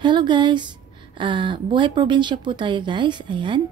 Hello guys! Uh, buhay probinsya po tayo guys. Ayan.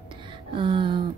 Uh,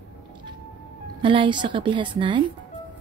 malayo sa kapihasnan.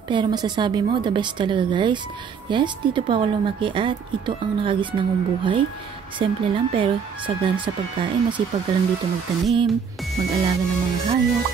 Pero masasabi mo, the best talaga guys. Yes, dito po ako lumaki at ito ang nakagisnang kong buhay. Simple lang pero sagana sa pagkain. Masipag ka lang dito magtanim, mag-alaga ng mga hayop.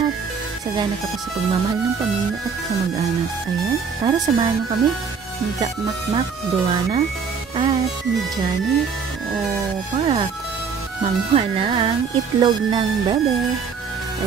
At sagana ka pa sa pagmamahal ng pamilya at kamag-anak. Ayan, para samahan mo kami Makmak, Doana, at ni Janet o para manguha ng itlog ng bebe.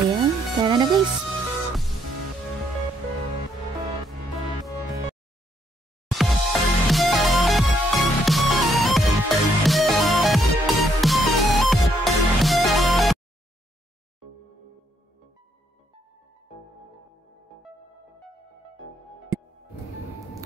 Ayan, tara na guys.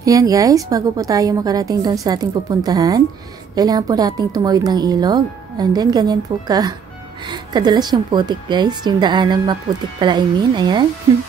Ayan guys, bago po tayo makarating doon sa ating pupuntahan, kailangan po nating tumawid ng ilog. And then, ganyan po ka. Kadalas yung putik guys. Yung daanan maputik pala, I mean. Ayan.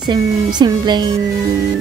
Sim simpleng,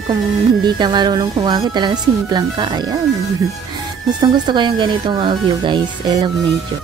kung hindi ka marunong kumakit, talagang simplang ka. Ayan. Gustong gusto ko yung ganitong mga view guys. I love nature.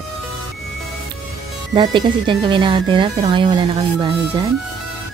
Dati kasi dyan kami nakatira, pero ngayon wala na kaming bahay dyan.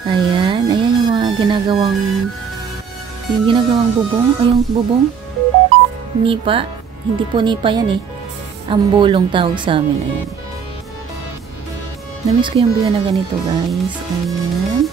Ayan. Ayan yung mga ginagawang yung ginagawang bubong, ay yung bubong, nipa, hindi po nipa yan eh. Ang bulong tawag sa amin, ayan. Namiss ko yung view na ganito guys, ayan.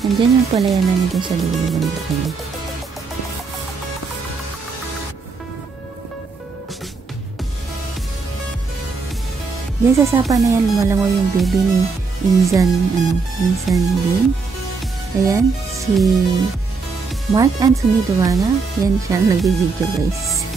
Andyan yung palayan namin dun sa dulo ng ayan. Diyan sa sapa na yan, lumalangoy yung baby ni Inzan, ano, Inzan din. Ayan, si Mark Anthony Durana. Yan siya nag-video guys.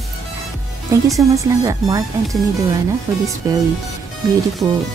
Thank you so much lang Mark Anthony Durana for this very beautiful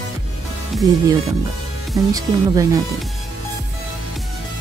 video lang. Namiss ko yung lugar natin.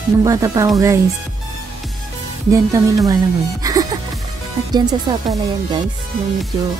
Nung bata pa ako guys, dyan kami lumalangoy. At dyan sa sapa na yan guys, nung medyo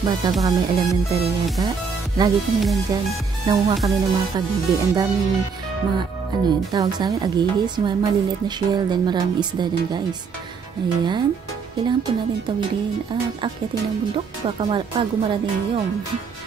bata pa kami elementary yata, lagi kami nandyan. Nanguha kami ng mga kagibi. Ang daming ano yun, tawag sa amin, agihis, may maliliit na shell, then maraming isda dyan guys. Ayan, kailangan po natin tawirin at akyatin ng bundok baka pag umarating yung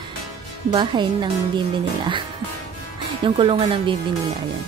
bahay ng bibi nila. yung kulungan ng bibi nila, ayan.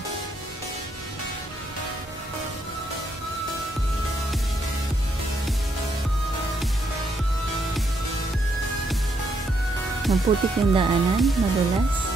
Maputik yung daanan, madulas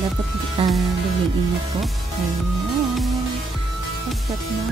dapat uh, ah, biging ingat po ayan pasat na.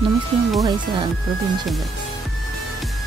Namiss ko yung buhay sa probinsya guys.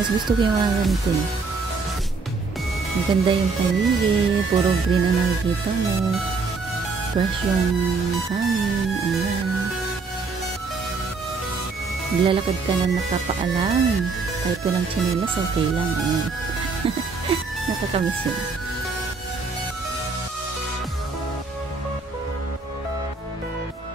Mas gusto ko yung mga ganito eh. Maganda yung paligid puro green ang nakikita mo. Fresh yung hangin ayan. Naglalakad ka na nakapaalang. Kahit walang chinelas, okay lang. Ayan. Nakakamiss yun.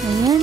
Ayan.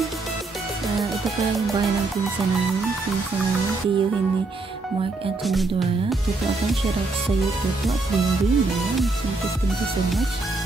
Uh, ito pala yung bahay ng pinsan namin. Pinsan namin, tiyuhin ni Mark Anthony Dora. Ito akan share out sa YouTube po at Bing Bing. Ayan. Thank you, thank you so much.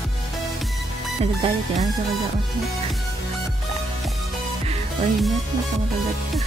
Nagagalit yan sa kagaot mo. o ingat na sa makagat ka.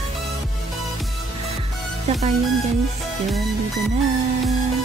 Tsaka yun guys. Yun, dito na.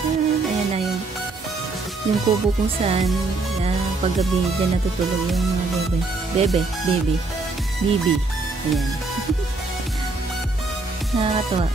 Yun. Ayan na yun. Yung kubo kung saan uh, paggabi dyan natutulog yung mga bebe. Bebe, baby. Bibi. Ayan. Nakakatawa.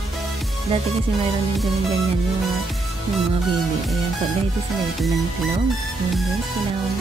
Dati kasi mayroon din kami ganyan yung mga, yung mga baby. Ayan, pag ganito sila ito ng itlog. Ayan guys, kailangan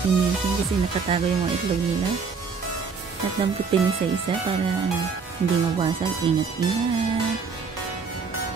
pinitin kasi nakatago yung mga itlog nila. At lamputin sa isa para ano, hindi mabasag. Ingat-ingat.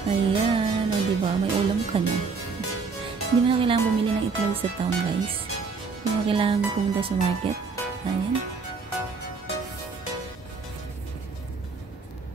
Ayan, o diba, may ulam ka na. hindi mo na kailangan bumili ng itlog sa town guys. Hindi mo kailangan pumunta sa market. Ayan.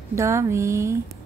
Dami.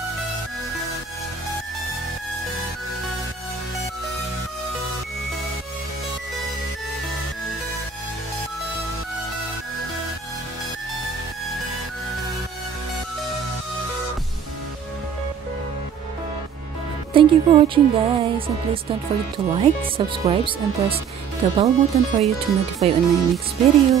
Thank you for watching guys and please don't forget to like, subscribe and press the bell button for you to notify on my next video.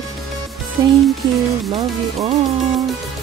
Thank you. Love you all.